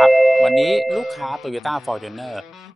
ครับ วันนี้ลูกค้า Toyota Fortuner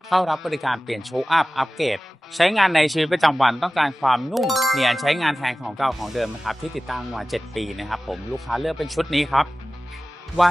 เข้ารับบริการเปลี่ยนโชว์อัพอัปเกรดใช้งานในชีวิตประจำวันต้องการความนุ่มเนียนใช้งานแทนของเก่าของเดิมนะครับ ที่ติดตั้งมา 7 ปีนะครับผมลูกค้าเลือกเป็นชุดนี้ครับ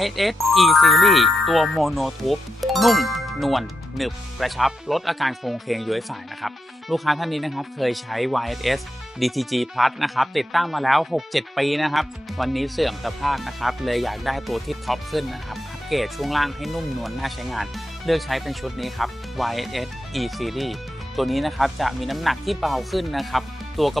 YS E Series ตัวโมโนทูบนุ่ม นวลหนึบกระชับลดอาการโครงเคงย้อยสายนะครับ ลูกค้าท่านนี้นะครับเคยใช้ YS DTG Plus นะครับติดตั้งมาแล้ว 6-7 ปีนะครับ วันนี้เสื่อมสภาพนะครับ เลยอยากได้ตัวที่ท็อปขึ้นนะครับอัปเกรดช่วงล่างให้นุ่มนวลน่าใช้งาน เลือกใช้เป็นชุดนี้ครับ YS E Series ตัวนี้นะครับจะมีน้ำหนักที่เบาขึ้นนะครับ ตัวกร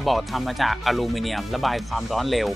ะบอกทำมาจากอลูมิเนียม ระบายความร้อนเร็ว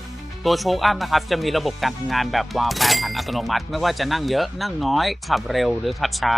ตัวโชคอัพนะครับจะมีระบบการทำงานแบบวาล์วแปรผันอัตโนมัติ ไม่ว่าจะนั่งเยอะนั่งน้อย ขับเร็วหรือขับช้า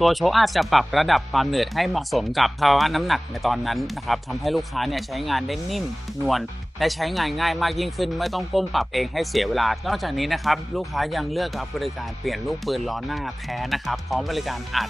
ตัวโชคอัพจะปรับระดับความเหนื่อยให้เหมาะสมกับภาวะน้ำหนักในตอนนั้นนะครับทำให้ลูกค้าเนี่ยใช้งานได้นิ่มนวลและใช้งานง่ายมากยิ่งขึ้น ไม่ต้องก้มปรับเองให้เสียเวลา นอกจากนี้นะครับลูกค้ายังเลือกรับบริการเปลี่ยนลูกปืนล้อหน้าแท้นะครับพร้อมบริการอัด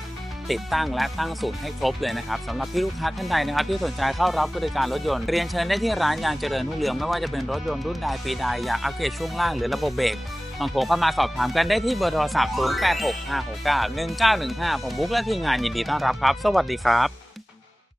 ติดตั้งและตั้งศูนย์ให้ครบเลยนะครับสำหรับพี่ลูกค้าท่านใดนะครับที่สนใจเข้ารับบริการรถยนต์เรียนเชิญได้ที่ร้านยางเจริญรุ่งเรืองไม่ว่าจะเป็นรถยนต์รุ่นใดปีใดอยากอัปเกรดช่วงล่างหรือระบบเบรกลองโทรเข้ามาสอบถามกันได้ที่เบอร์โทรศัพท์ 0865691915 ผมบุ๊กและทีมงานยินดีต้อนรับครับ สวัสดีครับ